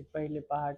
दिवाळीची पहिले पहाट.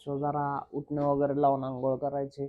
सो जरा उठणे वगैरे लावून आंघोळ करायचे.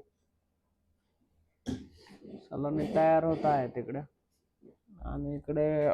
सलोनी तयार होत आहे तिकडे. आणि इकडे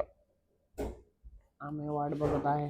आम्ही वाट बघत आहे.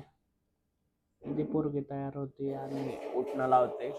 ती पोरगी तयार होती आणि उठणं लावते.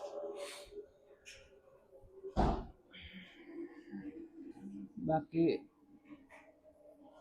बाकी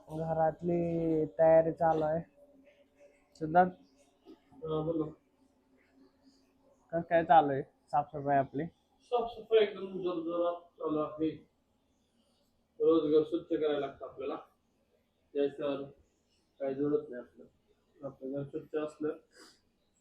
घरातली तयारी चालू आहे. सिद्धार्थ? कसं काय चालू आहे? साफसफाई आपली? साफसफाई एकदम जोरजोरात चालू आहे. रोज घर स्वच्छ करायला लागतं आपल्याला. त्याशिवाय काही जुळत नाही आपलं. आपलं घर स्वच्छ असलं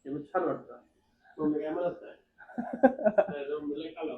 की मग छान वाटतं. मम्मी काय म्हणत नाही? मम्मीला काल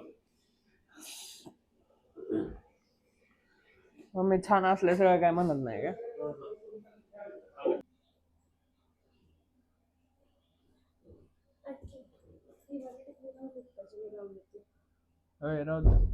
मग मी छान असल्याशिवाय काय म्हणत नाही का? होय राहू दे.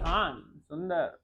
छान सुंदर.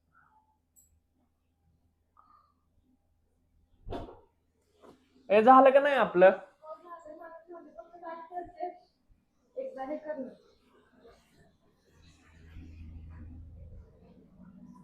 हे झालं का नाही आपलं?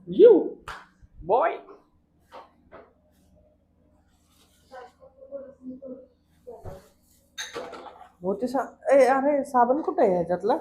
यू बॉय मोठी सा ए अरे साबण कुठे आहे ह्याच्यातला?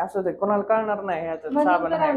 असं ते कोणाला कळणार नाही ह्याच्यात साबण आहे.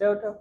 ठेव ठेव.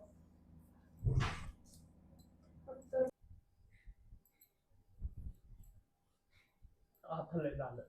आता लय झालं.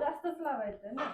जास्तच लावायचं ना?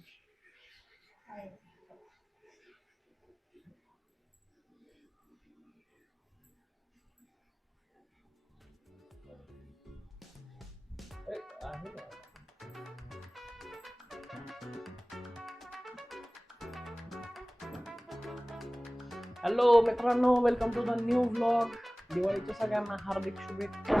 हॅलो मित्रांनो welcome to the new vlog दिवाळीच्या सगळ्यांना हार्दिक शुभेच्छा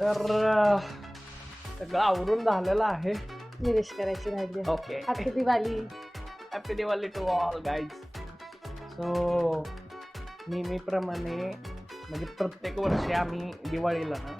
तर अं, सगळं आवरून झालेलं आहे. निवेश करायची राहिली. Okay happy Diwali happy Diwali to all guys so नेहमीप्रमाणे म्हणजे प्रत्येक वर्षी आम्ही दिवाळीला ना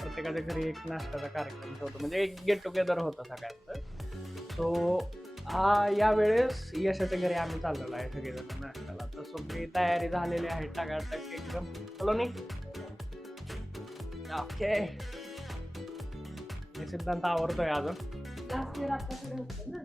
प्रत्येकाच्या घरी एक नाश्त्याचा कार्यक्रम ठेवतो. म्हणजे एक गेट टुगेदर होतं सगळ्यांचं. सो हा यावेळेस यशाच्या घरी आम्ही चाललेलो आहे सगळेजण नाश्त्याला. तर सगळी तयारी झालेली आहे. टाकाटाक एकदम. ओके मी सिद्धांत आवडतोय अजून. लास्ट इयर आपल्याकडे होतं ना?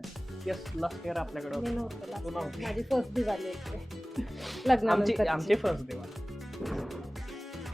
येस लास्ट इयर आपल्याकडे मी होतं. नव्हतं. last तू year. नव्हती. माझी फर्स्ट दिवाळी आमची लग्नानंतर आमची फर्स्ट दिवाळी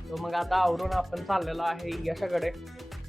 तो मग आता आवरून आपण चाललेलो आहे यशाकडे.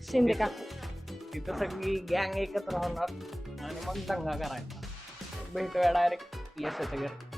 शिंदे काकू तिथं सगळी गँग एकत्र होणार आणि मग दंगा करायचा. भेटूया डायरेक्ट यशाच्या घरी.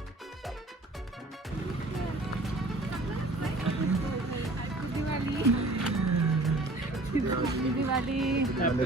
दिवाळी हॅपी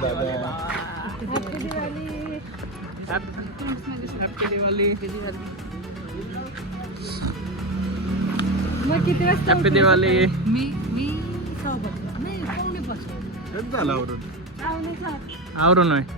दिवाळी हॅपी दिवाळी मग किती वाजता हॅपी दिवाळी मी मी नाही पावणे पाच झालं आवरून.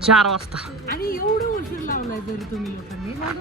चार वाजता. आणि एवढं उशीर लावलाय जरी तुम्ही लोकांनी. मग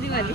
दिवाळी.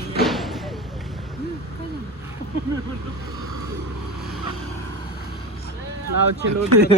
लावची लोट बाळींचं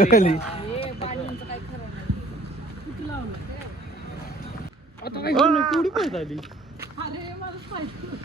काय खरं नाही. अरे मला पाहिजे.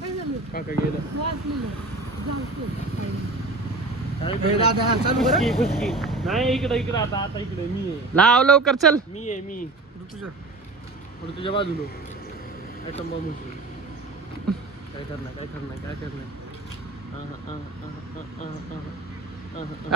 काय झालं? काका गेलं. इकडे इकडे. आता आता इकडे. मी लाव लवकर चल. मी आहे मी. तुझ्या पण तुझ्या बाजूलो आयटम बॉम्ब काय करणार काय करणार काय करणार?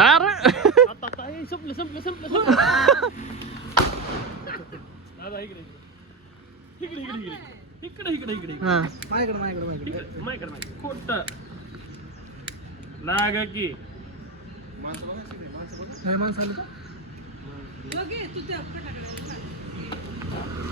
अरे! आता काय? संपलं संपलं संपलं संपलं. दादा इकडे इकडे. इकडे इकडे इकडे. इकडे खोट. लाग की.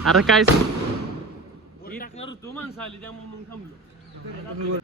अरे काय टाकणार होतो माणसं आली त्यामुळे मग थांबलो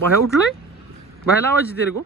बाहेर उठलंय? बाहेर आवाज येते रे गो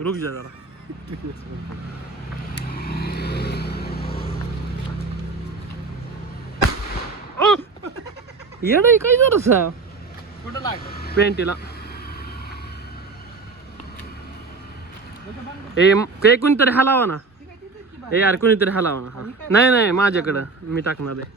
रुक जा जरा. येड काय जरा कुठं लागलं? पेंटीला. ए ते कोणीतरी हलावा ना. ए यार कोणीतरी हलावा ना. हा. नाही नाही माझ्याकडं. मी टाकणार आहे.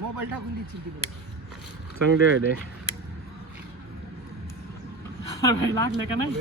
मोबाईल टाकून देशील तिकडे. चांगली आयडिया लागले का नाही?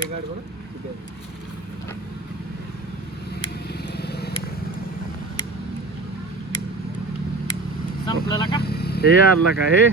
संपलेला का? हे यारला का हे.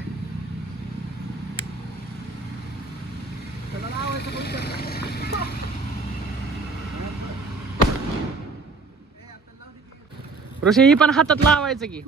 ऋषी ही पण हातात लावायचं की.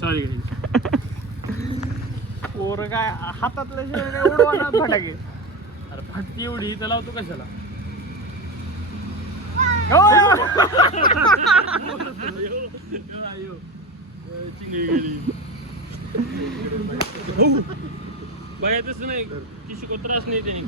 सॉरी पोर काय हातातल्या शिवाय काय फटाके अरे फटकी एवढी इथं लावतो कशाला चिंगळी गेली बाया तसं नाही किसी को त्रास नहीं देने का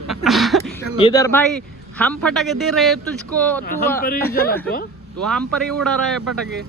इधर भाई हम फटाके दे रहे हैं तुझको तू हम पर ही जला तो तू हम पर ही उड़ा रहा है फटाके।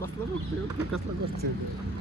कसलं बघतोय? कसलं बघतोय?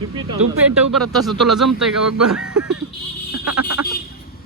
तू पेटव बरं तसं तुला जमतंय का बघ बरं?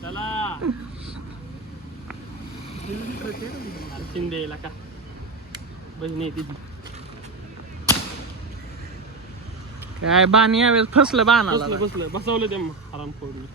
चला. शिंदेला का? बहिणी तिची. काय बाण यावेळेस फसलं बाणाला बसलं बसलं बसवलं ते आराम फोडून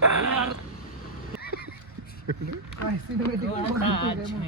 ए! होय, डीपी, डीपी. काय cinematic बनवतोय काय मग?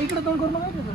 इकडे तोंड करून बघायचं होतं.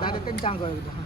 दादा त्यांच्या अंगावर येतो, हा.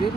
दे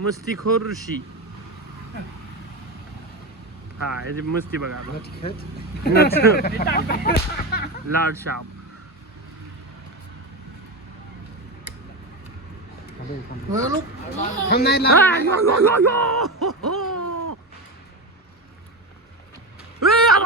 बघू. मस्ती खोर ऋषी हा याची मस्ती बघा. लाड शाप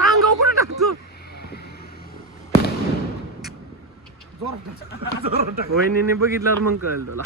अंगावर कुठे टाकतो. वहिनीने बघितल्यावर मग कळेल तुला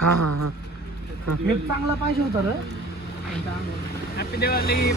हा हा हा. हे चांगला पाहिजे होता रे. हॅपी दिवाळी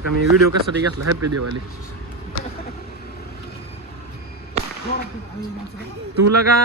का मी? व्हिडिओ कशासाठी घेतला? हॅपी दिवाळी तुला का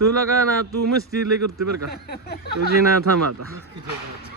तुला का ना तू मस्ती लय करते बरं का. तुझी ना थांब आता.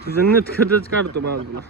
तुझं नटखटच काढतो बाजूला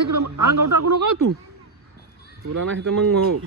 इकडं अंगावर टाकू नका तू. तुला नाही तर मग हो.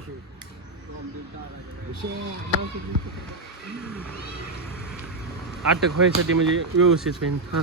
अटक व्हायसाठी म्हणजे व्यवस्थित होईल हा.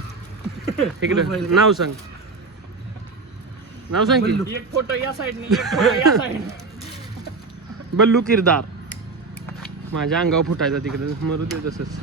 इकडं नाव सांग. नाव सांग की. एक फोटो या साईडने एक फोटो या साईड बल्लू किरदार. माझ्या अंगावर फुटायचा तिकडे. मरू दे तसंच.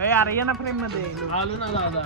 यार ये ना फ्रेममध्ये. आलो ना दादा.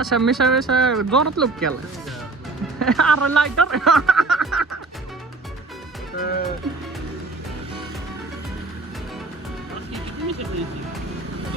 अशा मिशा मिशा जोरात लोक केला. अरे लायटर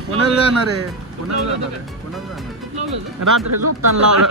कोणाला जाणार आहे? कोणाला जाणार आहे? कोणाला जाणार आहे? लावलं रात्री झोपताना लावलं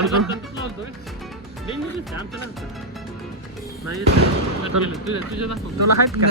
तुला आहेत का?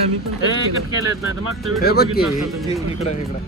हे बघ. इकडं इकडं.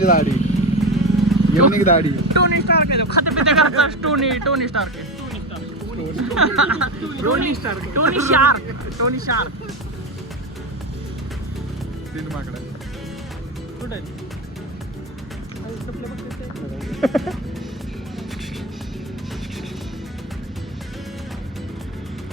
कशी दाढी. युनिक दाढी. टोनी स्टार्क आहे खाते पिते करता टोनी टोनी स्टार्क आहे. Tony Stark Tony shark Tony shark तीन माकडा.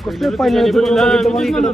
कुठे पाहिलं बघितलं मग इकडं.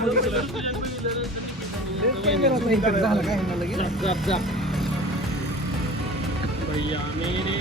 भैया मेरे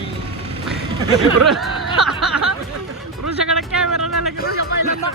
ऋषाकडे कॅमेरा की ऋषा पहिल्यांदा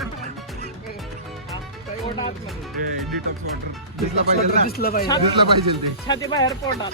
डिटॉक्स वॉटर दिसला पाहिजे ना? दिसलं पाहिजे. दिसलं पाहिजे ते छाती बाहेर पोटात?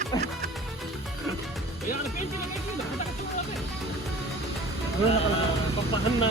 पप्पा हन्ना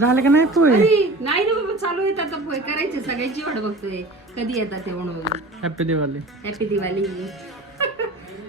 झालं का नाही तू नाही ना चालू येत आता पोहे करायचे. सगळ्यांची वाट बघतोय. कधी येतात ते म्हणून. हॅपी दिवाळी हॅपी दिवाळी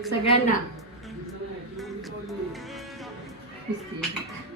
सगळ्यांना.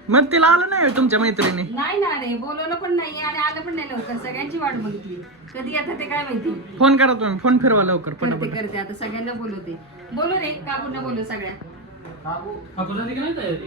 मग तिला आलं नाही तुमच्या मैत्रिणी? नाही ना रे. बोलवलं पण नाही आणि आलं पण नाही लवकर. सगळ्यांची वाट बघितली. कधी येतात ते काय माहिती? फोन करा तुम्ही. फोन फिरवा लवकर. करते पटापट करते. आता सगळ्यांना बोलवते. बोलू रे. काकूंना बोलू सगळ्या.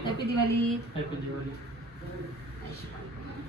हॅपी दिवाळी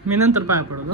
मी नंतर पाया पडतो.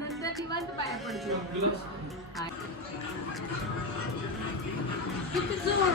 नंतर निवांत पाया पडतो. किती जोर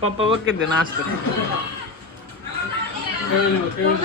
पप्पा बघ किती नाचत खेळलो खेळलो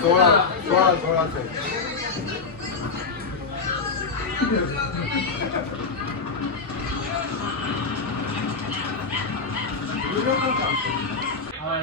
सोळा सोळा सोळा आवाज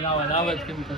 आवाज आवाज कमी कर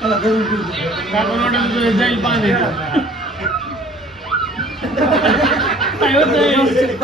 काकून वाटलं तुला जाईल पाणी काय होतंय?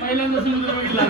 पहिल्यांदा समुद्र बघितला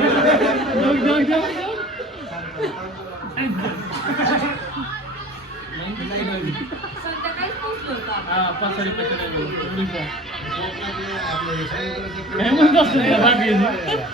पोहोचलो होतो आपण. हा?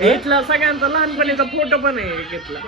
इथला सगळ्यांचा लहानपणीचा फोटो पण आहे घेतला?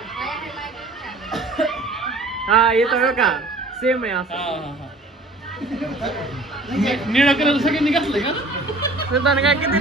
हा येतो का सेम आहे असं. नि- निळा कलर सगळ्यांनी घातलंय का काय किती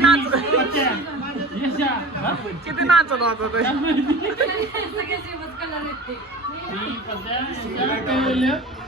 यशा. हा? किती नाचत होता तो सगळे सेमच कलर आहेत ते. मी पत्या, यशा, काय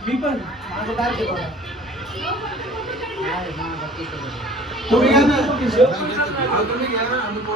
बोलल्या?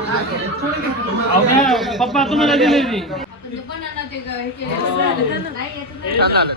अहो, काय, पप्पा तुम्हाला दिले ती म्हणजे बनाना ते ग- हे केलेलं. नाही, याचं नाही. छान झालं.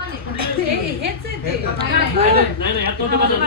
हे- हेच आहे ते. नाही नाही नाही यात नव्हतं बदल.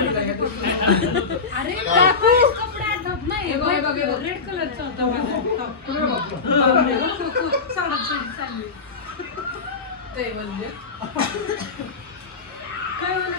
अरे काकू कपडा नाही बघ बघ रेड कलरचा होता ते म्हणजे काय म्हणलं? चाललेली काय म्हणली? आणि खाली कोण बसलं होतं तुला?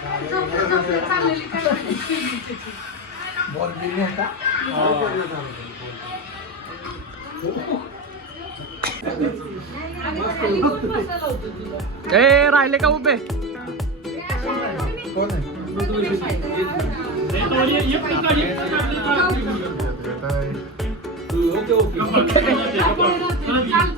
ए राहिले का उभे? कोण आहे? नाही, तो ये- ये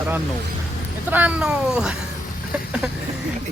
मित्रांनो मित्रांनो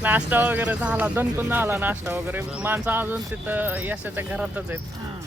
नाश्ता वगैरे झाला दणकून झाला नाश्ता वगैरे. माणसं अजून तिथं यशाच्या घरातच आहेत.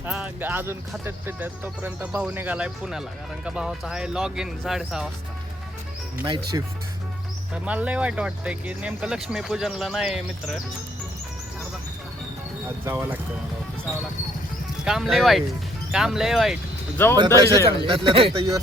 हा, अजून खात्यात पितात तोपर्यंत भाऊ निघालाय पुण्याला कारण का भावाचा आहे लॉग इन साडेसहा वाजता. नाईट शिफ्ट तर मला लय वाईट वाटतंय की नेमकं लक्ष्मीपूजनला नाही मित्र. आज जावं लागतं मला office. काम लय वाईट. काम लय वाईट. जाऊ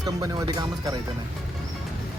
कंपनीमध्ये कामच करायचं नाही.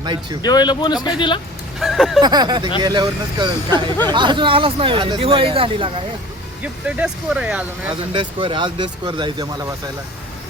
नाईट शिफ्ट दिवाळीला बोनस काय दिला? गेल्यावरच कळेल. काय अजून आलाच नाही. दिवाळी नाही. झाली लागा हे. गिफ्ट डेस्कोर आहे अजून अजून डेस्कवर आज डेस्कवर जायचं मला बसायला.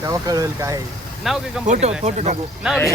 तेव्हा कळेल काय आहे. नाव फोटो फोटो टाकू. नाव घे.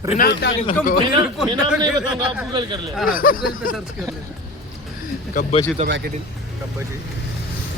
हे नाम नहीं बताऊंगा आप गूगल कर ले गुगल पे सर्च कर ले कब्बशीचं पॅकेट येईल कब्बशी.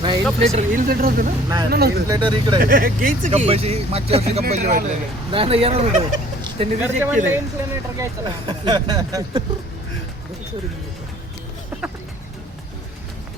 नाही इन्फ्लेटर इन्फ्लेटर होतं ना? नाही इन्फ्लेटर इकडे आहे. घ्यायचं की. कब्बशी मागच्या वर्षी कब्बशी वाटलेले नाही नाही, येणार होतं. त्यांनी रिजेक्ट केलं इन्फ्लेटर घ्यायचं ना.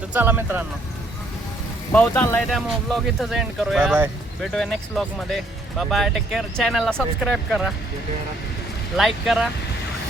तर चला मित्रांनो. भाऊ चाललाय त्यामुळे ब्लॉग इथंच एंड करूया. Bye bye. भेटूया नेक्स्ट ब्लॉगमध्ये. बाय बाय टेक केअर चॅनलला सबस्क्राईब करा. लाईक करा.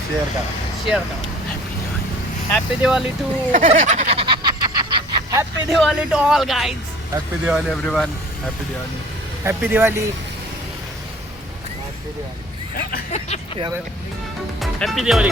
शेअर करा. शेअर करा. Happy Diwali to happy Diwali to all guys happy Diwali everyone happy Diwali happy Diwali happy Diwali happy Diwali